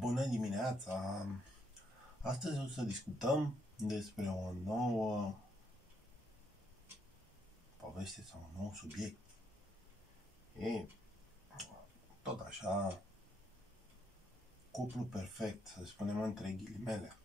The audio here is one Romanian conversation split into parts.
Bună dimineața! Astăzi o să discutăm despre o nouă poveste sau un nou subiect. E tot așa cuplu perfect, să spunem între ghilimele.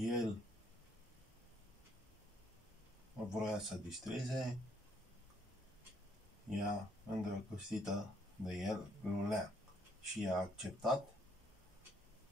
El vroia să distreze, ea îndrăgostită de el lulea și a acceptat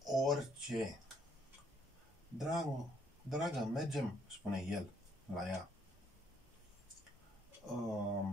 orice. Dragă, dragă, mergem, spune el la ea. Uh,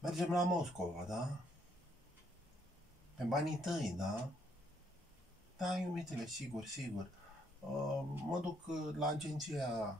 mergem la Moscova, da? Pe banii tăi, da? Da, iubitele, sigur, sigur. Uh, mă duc la agenția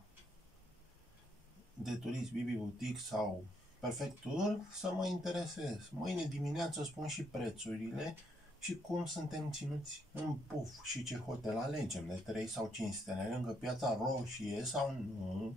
de turism Bibi Boutique sau Perfectul să mă interesez. Mâine dimineață spun și prețurile și cum suntem ținuți în puf și ce hotel alegem, de 3 sau 5 stele, lângă piața roșie sau nu.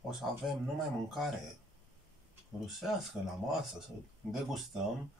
O să avem numai mâncare rusească la masă, să degustăm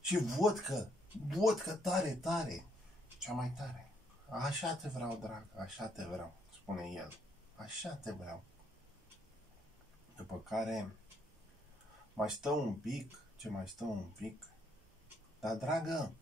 și vodcă, vodcă tare, tare, cea mai tare. Așa te vreau, drag, așa te vreau, spune el. Așa te vreau. După care mai stă un pic, ce mai stă un pic. Dar, dragă,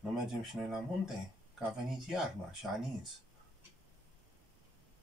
nu mergem și noi la munte? Că a venit iarna și a nins.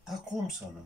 Dar cum să nu?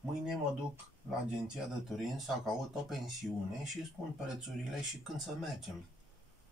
Mâine mă duc la agenția de turism sau caut o pensiune și spun prețurile și când să mergem.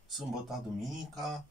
Sâmbătă, duminica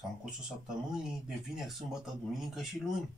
sau în cursul săptămânii, de vineri, sâmbătă, duminică și luni.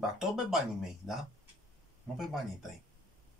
Dar tot pe banii mei, da? Nu pe banii tăi.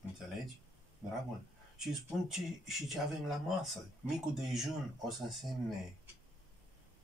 Înțelegi, dragul? Și îți spun ce, și ce avem la masă. Micul dejun o să însemne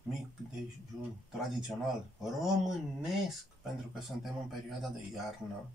mic dejun tradițional românesc, pentru că suntem în perioada de iarnă.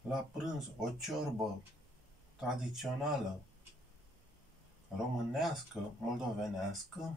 La prânz, o ciorbă tradițională românească, moldovenească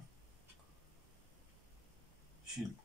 și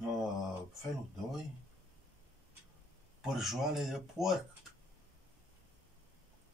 uh, felul 2, părjoale de porc.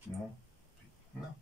Nu? Nu.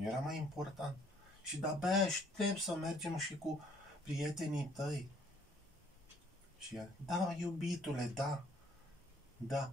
Era mai important. Și de-abia aștept să mergem și cu prietenii tăi. Și el, da, iubitule, da, da.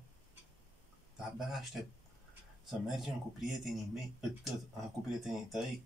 De-abia aștept să mergem cu prietenii mei, cu prietenii tăi,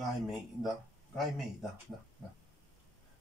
ai mei, da, ai mei, da, da, da.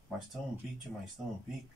Mai stăm un pic, ce mai stăm un pic,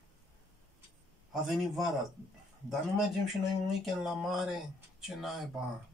a venit vara, dar nu mergem și noi un weekend la mare? Ce naiba?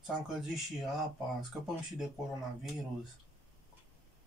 S-a încălzit și apa, scăpăm și de coronavirus.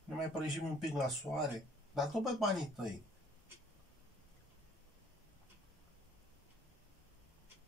Ne mai prăjim un pic la soare, dar tot pe banii tăi.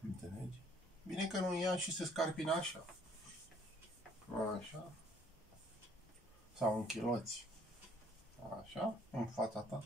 Înțelegi? Bine că nu ia și se scarpina așa. Așa. Sau în chiloți. Așa, în fața ta.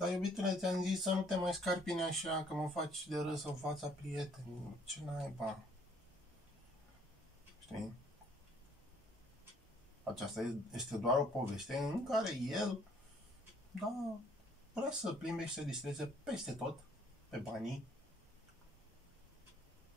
Dar, iubitule, ți-am zis să nu te mai scarpini așa, că mă faci de râs în fața prietenii. Ce naiba? Știi? Aceasta este doar o poveste în care el, da, vrea să plimbe și să distreze peste tot, pe banii.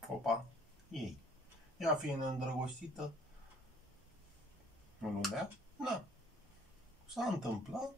Opa, ei. Ea fiind îndrăgostită, nu dea? Na. S-a întâmplat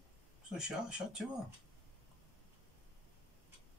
să-și ia așa ceva.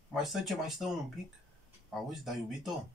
Mai stă ce mai stă un pic? Auzi, dar iubito,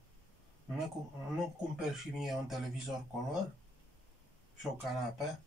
nu, nu cumperi și mie un televizor color? Și o canapea?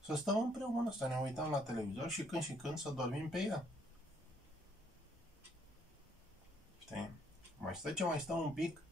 Să stăm împreună, să ne uităm la televizor și când și când să dormim pe ea. Știi? Mai stă ce mai stă un pic?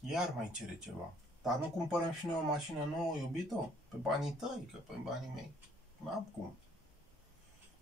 Iar mai cere ceva. Dar nu cumpărăm și noi o mașină nouă, iubito? Pe banii tăi, că pe banii mei. N-am cum.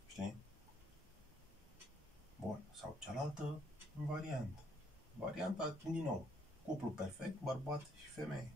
Știi? Bun. Sau cealaltă variantă. Varianta, din nou, cuplu perfect, bărbat și femeie.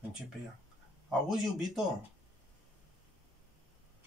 Începe ea. Auzi, iubito?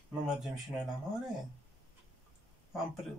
Nu mergem și noi la mare? Am, pre...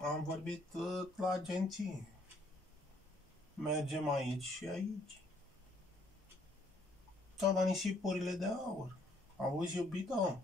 am vorbit uh, la agenție. Mergem aici și aici. Sau la nisipurile de aur. Auzi, iubito?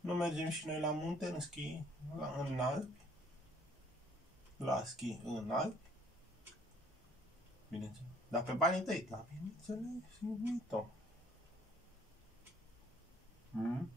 Nu mergem și noi la munte în schi, la, în Alpi? la schi înalt. Bineînțeles. Dar pe banii tăi, la bineînțeles, iubito. Hmm?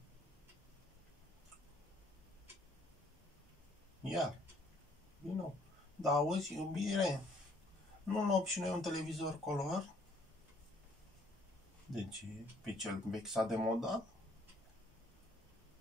Iar. Din nou. Da, auzi, iubire, nu luăm și noi un televizor color? De ce? Pe cel vechi s-a demodat?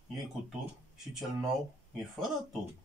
E cu tub și cel nou e fără tub.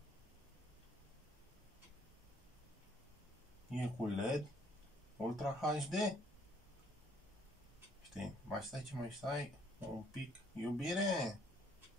E cu LED Ultra HD. Știi? Mai stai ce mai stai un pic. Iubire!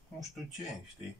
Nu știu ce, știi?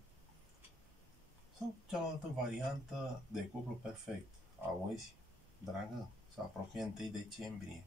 Sau cealaltă variantă de cuplu perfect. Auzi, dragă, se apropie 1 decembrie.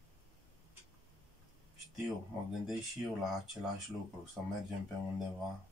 Știu, mă gândesc și eu la același lucru, să mergem pe undeva.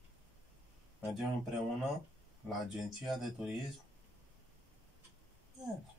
Mergem împreună la agenția de turism? Mergem.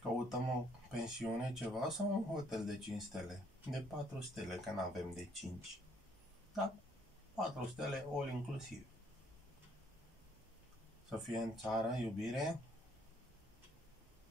Căutăm o pensiune, ceva, sau un hotel de 5 stele? De 4 stele, că nu avem de 5. Da? 4 stele, all inclusiv. Să fie în țară, iubire?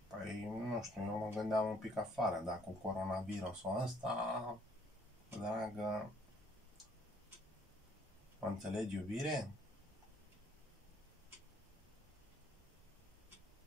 Păi, nu știu, eu mă gândeam un pic afară, dar cu coronavirusul ăsta, dragă, mă înțelegi, iubire?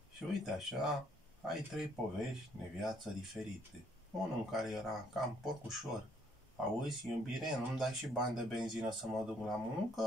Și uite așa, ai trei povești de viață diferite. Unul în care era cam porcușor. Auzi, iubire, nu-mi dai și bani de benzină să mă duc la muncă?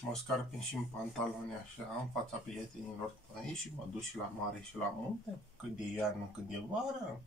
Mă scarpin și în pantaloni așa, în fața prietenilor tăi și mă duc și la mare și la munte? Când e iarnă, când e vară?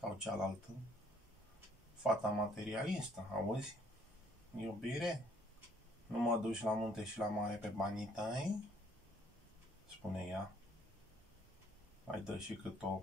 Sau cealaltă? Fata materialistă, auzi? Iubire, nu mă duci la munte și la mare pe banii tăi? Spune ea. Mai dă și cât o...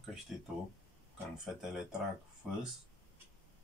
Că știi tu, când fetele trag fâs,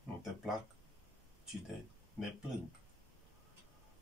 nu te plac, ci de, de plâng.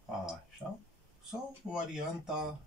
Așa. Sau varianta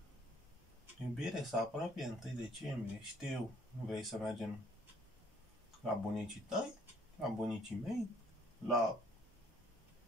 iubire să apropie 1 decembrie. Știu, vrei să mergem la bunicii tăi, la bunicii mei, la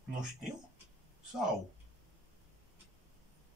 nu știu, sau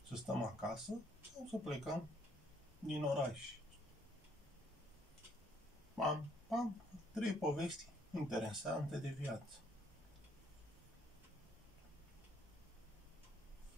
să stăm acasă sau să plecăm din oraș. Pam, pam, trei povești interesante de viață.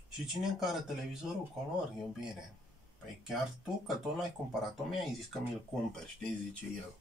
Și cine încară televizorul color, iubire? Păi chiar tu, că tu l-ai cumpărat-o, mi-ai zis că mi-l cumperi, știi, zice el.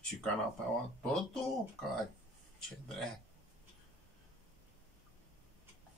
Și canapeaua, tot tu, ca ce drept.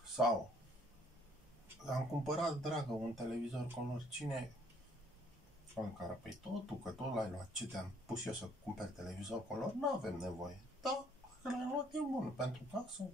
Sau, am cumpărat, dragă, un televizor color, cine în care, păi totul, că tot l-ai luat, ce te-am pus eu să cumperi televizor color, nu avem nevoie. Da, că l-ai luat e bun pentru casă.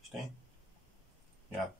Știi? Iar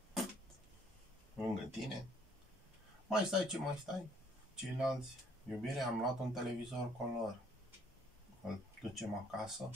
lângă tine, mai stai ce mai stai? Ceilalți, iubire, am luat un televizor color. Îl ducem acasă.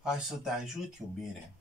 Hai să te ajut, iubire.